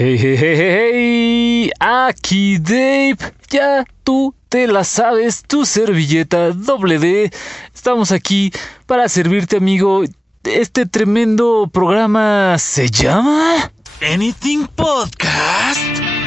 Hey, hey, hey, hey, hey, aquí Dave, ya tú te la sabes, tu servilleta doble D. Estamos aquí para servirte, amigo. Este tremendo programa se llama Anything Podcast.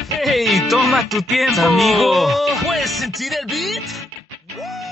Hey, toma tu tiempo, Amigo, ¿puedes sentir el beat?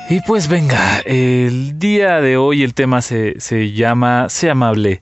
Y pues venga, el día de hoy el tema se, se llama Sea amable.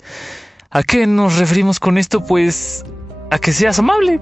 ¿A qué nos referimos con esto? Pues a que seas amable.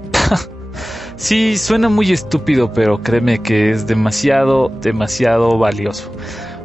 sí, suena muy estúpido, pero créeme que es demasiado, demasiado valioso.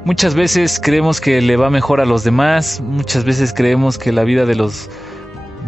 Muchas veces creemos que le va mejor a los demás, muchas veces creemos que la vida de los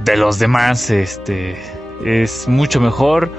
de los demás este es mucho mejor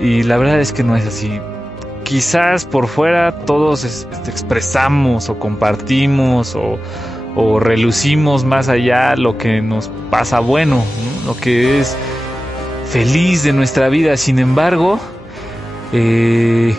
y la verdad es que no es así. Quizás por fuera todos es- este, expresamos o compartimos o, o relucimos más allá lo que nos pasa bueno, ¿no? lo que es feliz de nuestra vida. Sin embargo, eh,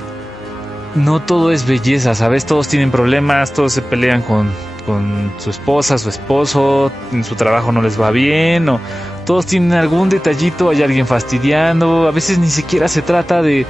no todo es belleza, ¿sabes? Todos tienen problemas, todos se pelean con, con su esposa, su esposo, en su trabajo no les va bien, o todos tienen algún detallito, hay alguien fastidiando, a veces ni siquiera se trata de,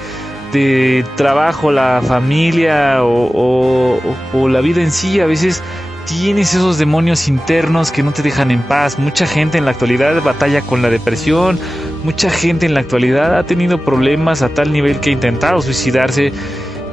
de trabajo, la familia o, o- o la vida en sí, a veces tienes esos demonios internos que no te dejan en paz. Mucha gente en la actualidad batalla con la depresión, mucha gente en la actualidad ha tenido problemas a tal nivel que ha intentado suicidarse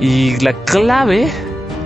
y la clave,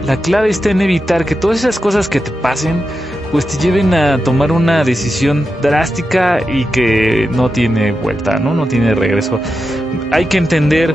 la clave está en evitar que todas esas cosas que te pasen pues te lleven a tomar una decisión drástica y que no tiene vuelta, ¿no? No tiene regreso. Hay que entender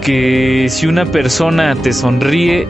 que si una persona te sonríe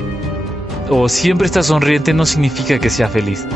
o siempre está sonriente no significa que sea feliz.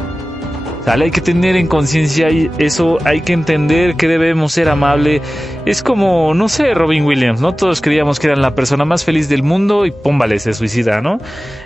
¿Sale? Hay que tener en conciencia eso, hay que entender que debemos ser amable. Es como, no sé, Robin Williams, ¿no? Todos creíamos que era la persona más feliz del mundo y pum, vale, se suicida, ¿no?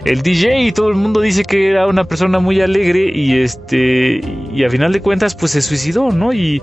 El DJ y todo el mundo dice que era una persona muy alegre y este, y a final de cuentas pues se suicidó, ¿no? Y,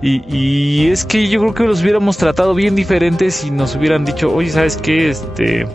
y, es que yo creo que los hubiéramos tratado bien diferentes y nos hubieran dicho, oye, ¿sabes qué? Este,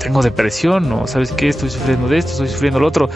tengo depresión, o ¿sabes qué? Estoy sufriendo de esto, estoy sufriendo lo otro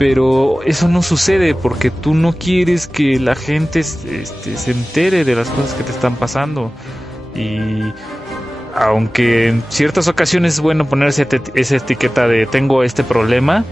pero eso no sucede porque tú no quieres que la gente este, se entere de las cosas que te están pasando y aunque en ciertas ocasiones es bueno ponerse esa etiqueta de tengo este problema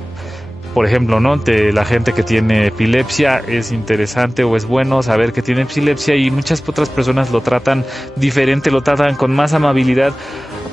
por ejemplo, ¿no? De la gente que tiene epilepsia es interesante o es bueno saber que tiene epilepsia y muchas otras personas lo tratan diferente, lo tratan con más amabilidad,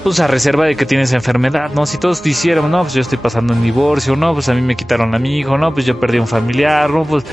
pues a reserva de que tienes enfermedad, ¿no? Si todos dijeran, no, pues yo estoy pasando un divorcio, no, pues a mí me quitaron a mi hijo, no, pues yo perdí un familiar, no, pues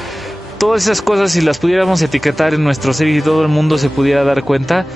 todas esas cosas si las pudiéramos etiquetar en nuestro ser y todo el mundo se pudiera dar cuenta,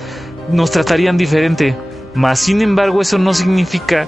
nos tratarían diferente. Mas sin embargo, eso no significa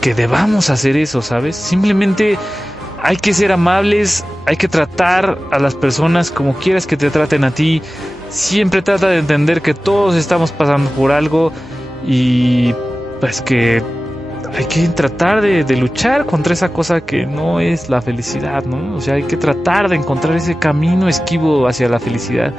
que debamos hacer eso, ¿sabes? Simplemente hay que ser amables, hay que tratar a las personas como quieras que te traten a ti. Siempre trata de entender que todos estamos pasando por algo y pues que hay que tratar de, luchar contra esa cosa que no es la felicidad, ¿no? O sea, hay que tratar de encontrar ese camino esquivo hacia la felicidad.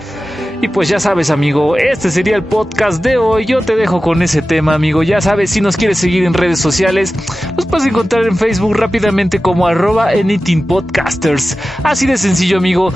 Y pues ya sabes, amigo, este sería el podcast de hoy. Yo te dejo con ese tema, amigo. Ya sabes, si nos quieres seguir en redes sociales, nos puedes encontrar en Facebook rápidamente como arroba anything podcasters. Así de sencillo, amigo.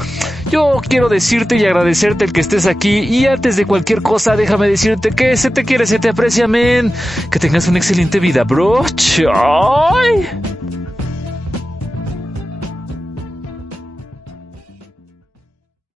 Yo quiero decirte y agradecerte el que estés aquí. Y antes de cualquier cosa, déjame decirte que se te quiere, se te aprecia, men. Que tengas una excelente vida, bro.